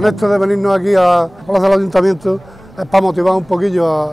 Con esto de venirnos aquí a Plaza del Ayuntamiento es para motivar un poquillo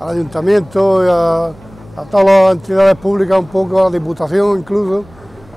al Ayuntamiento y a, todas las entidades públicas, un poco, a la Diputación incluso,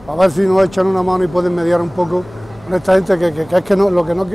a ver si nos echan una mano y pueden mediar un poco con esta gente que, es que no, lo que no,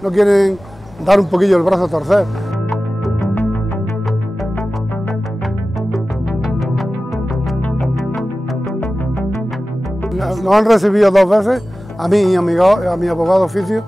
no quieren dar un poquillo el brazo a torcer. Nos han recibido dos veces, a mí y a mi, a mi abogado oficio,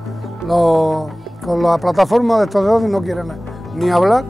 con la plataforma de estos dos no quieren ni hablar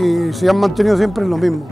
y se han mantenido siempre en lo mismo,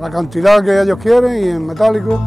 la cantidad que ellos quieren y en metálico.